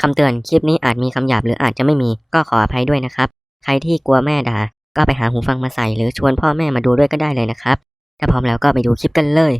คำเตือนคลิปนี้อาจมีคำหยาบหรืออาจจะไม่มีก็ขออภัยด้วยนะครับ ใครที่กลัวแม่ด่าก็ไปหาหูฟังมาใส่หรือชวนพ่อแม่มาดูด้วยก็ได้เลยนะครับ ถ้าพร้อมแล้วก็ไปดูคลิปกันเลย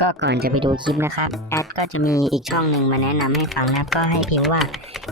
ก็ก่อนจะไปดูคลิปนะครับแอดก็จะมีอีกช่องหนึ่งมาแนะนำให้ฟังนะครับก็ให้พิมพ์ว่า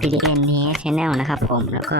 PDN t Channel นะครับผมแล้วก็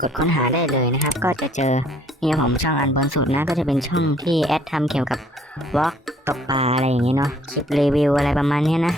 กดค้นหาได้เลยนะครับ ก็จะเจอเนี่ยผมช่องอันบนสุดนะก็จะเป็นช่องที่แอดทำเกี่ยวกับวอล์กตกปลาอะไรอย่างเงี้ยเนาะคลิปรีวิวอะไรประมาณเนี้ยนะ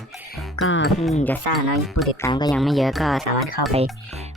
ก็เพิ่งจะสร้างเนาะผู้ติดตามก็ยังไม่เยอะก็สามารถเข้าไป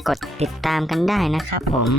กดติดตามกันได้นะครับผม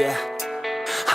Yeah.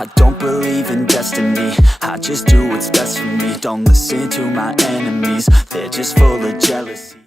I don't believe in destiny. I just do what's best for me. Don't listen to my enemies. They're just full of jealousy.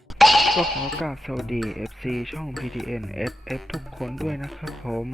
ก็ขอกราบสวัสดี FC ช่อง PTN FF ทุกคนด้วยนะครับผม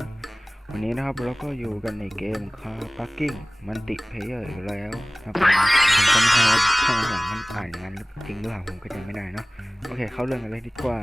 วันนี้นะครับเราก็อยู่กันในเกม Car Parking มันติเพเยอร์อีกแล้วนะครับผมผมก็ไม่ทราบว่างหลังมันอ่านอย่างนั้นจริงหรือเปล่าผมก็จำไม่ได้เนาะโอเค เข้าเรื่องกันเลยดีกว่า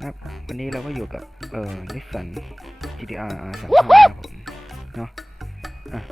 นะวันนี้เราก็อยู่กับเอ่อนิสสัน GTR R35 นะครับผมเนาะอะ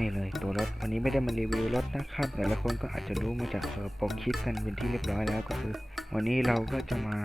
นี่เลยตัวรถวันนี้ไม่ได้มารีวิวรถนะครับแต่ละคนก็อาจจะรู้มาจากเออโปรคลิปกันเป็นที่เรียบร้อยแล้วก็คือ วันนี้เราก็จะมา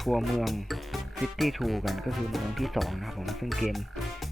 ทัวร์เมือง City 2กันก็คือเมืองที่ 2 นะครับผมซึ่งเกม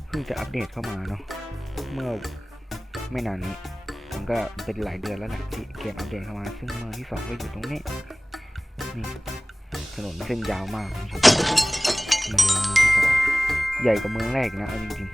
เพิ่งจะอัปเดตเข้ามาเนาะเมื่อไม่นานนี้มันก็เป็นหลายเดือนแล้วแหละที่เกมอัปเดตเข้ามา ซึ่งเมืองที่ 2 ก็อยู่ตรงนี้นี่ถนนเส้นยาวมากคุณผู้ชมเมืองที่2ใหญ่กว่าเมืองแรกนะเอาจริง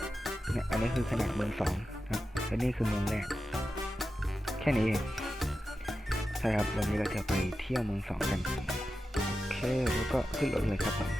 ๆเนี่ยอันนี้คือขนาดเมืองสองนะและนี่คือเมืองแรก แค่นี้เองใช่ครับวันนี้เราจะไปเที่ยวเมืองสองกันโอเค แล้วก็ขึ้นรถเลยครับผม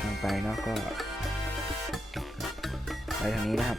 ทางไปเนาะก็ไปทางนี้นะครับ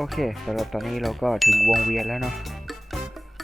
โอเคสำหรับตอนนี้เราก็ถึงวงเวียนแล้วเนาะ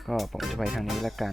ก็ผมจะไปทางนี้ละกัน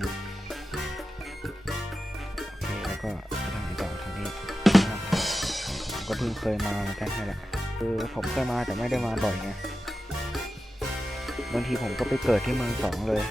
ก็ไปทางไหนต่อทางนี้นะครับผมก็เพิ่งเคยมาเหมือนกันนั่แหละคือผมเคยมาแต่ไม่ได้มาบ่อยไงบางทีผมก็ไปเกิดที่เมืองสองเลย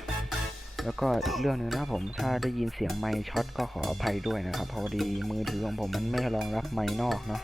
แล้วก็อีกเรื่องหนึงนะผมถ้าได้ยินเสียงไมค์ช็อตก็ขออภัยด้วยนะครับ พอดีมือถือของผมมันไม่รองรับไมค์นอกเนาะ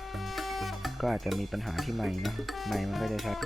ก็อาจจะมีปัญหาที่ไมค์เนะไมค์มันก็จะช็อต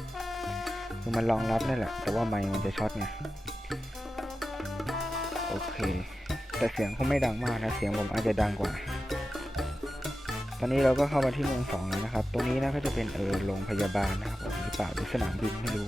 คือมันรองรับนั่นแหละ แต่ว่าไมค์มันจะช็อตไงโอเค แต่เสียงคงไม่ดังมากนะ เสียงผมอาจจะดังกว่า ตอนนี้เราก็เข้ามาที่เมืองสองแล้วนะครับ ตรงนี้นะก็จะเป็นเออโรงพยาบาลนะครับผมหรือเปล่าหรือสนามบินไม่รู้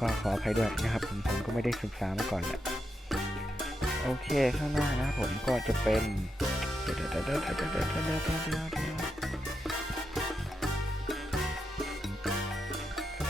ก็ขออภัยด้วยนะครับ ผมผมก็ไม่ได้ศึกษามาก่อนแหลยโอเคข้างหน้านะผมก็จะเป็น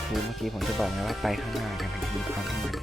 คือเมื่อกี้ผมจะบอกไงว่าไปข้างหน้ากันดีความที่มัน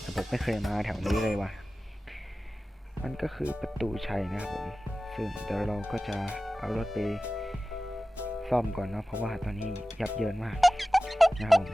แต่ผมไม่เคยมาแถวนี้เลยว่ะ มันก็คือประตูชัยนะครับผมซึ่งเดี๋ยวเราก็จะเอารถไปซ่อมก่อนเนาะเพราะว่าตอนนี้ยับเยินมากนะครับผม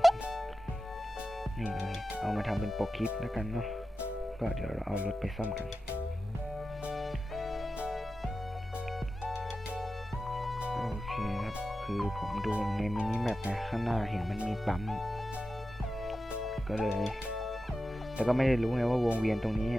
นี่เลยเอามาทำเป็นโปรคลิปแล้วกันเนาะก็เดี๋ยวเราเอารถไปซ่อมกันโอเคครับคือผมดูในมินิแมปนะข้างหน้าเห็นมันมีปั๊มก็เลย แต่ก็ไม่ได้รู้ไงว่าวงเวียนตรงนี้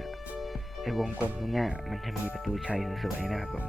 ไอ้วงกลมตรงเนี้ยมันจะมีประตูชัยสวยๆนะครับผม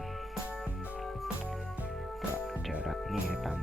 ก็เจอละนี่เลยปั๊ม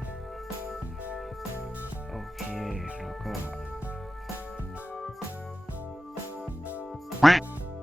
โอเคแล้วก็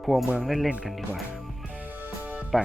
ทัวร์เมืองเล่นๆกันดีกว่า ไป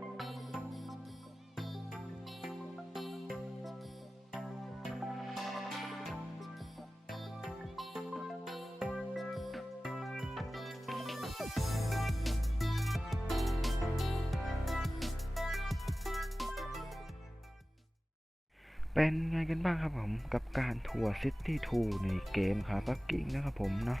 เป็นไงกันบ้างครับผมกับการทัวร์ซิตี้ทูในเกมคาปักกิ้งนะครับผมเนาะ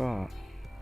ก็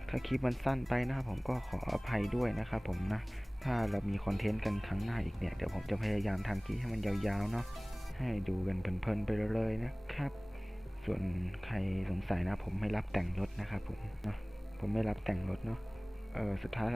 ถ้าคลิปมันสั้นไปนะครับผมก็ขออภัยด้วยนะครับผมนะ ถ้าเรามีคอนเทนต์กันครั้งหน้าอีกเนี่ย เดี๋ยวผมจะพยายามทำคลิปให้มันยาวๆเนาะให้ดูกันเพลินๆไปเลยนะครับ ส่วนใครสงสัยนะ ผมไม่รับแต่งรถนะครับผมเนาะผมไม่รับแต่งรถเนาะเออสุดท้าย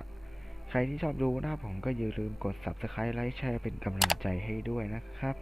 ใครที่ชอบดูนะผมก็อย่าลืมกด subscribe ไลค์แชร์เป็นกำลังใจให้ด้วยนะครับ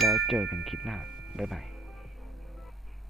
แล้วเจอกันคลิปหน้า บ๊ายบาย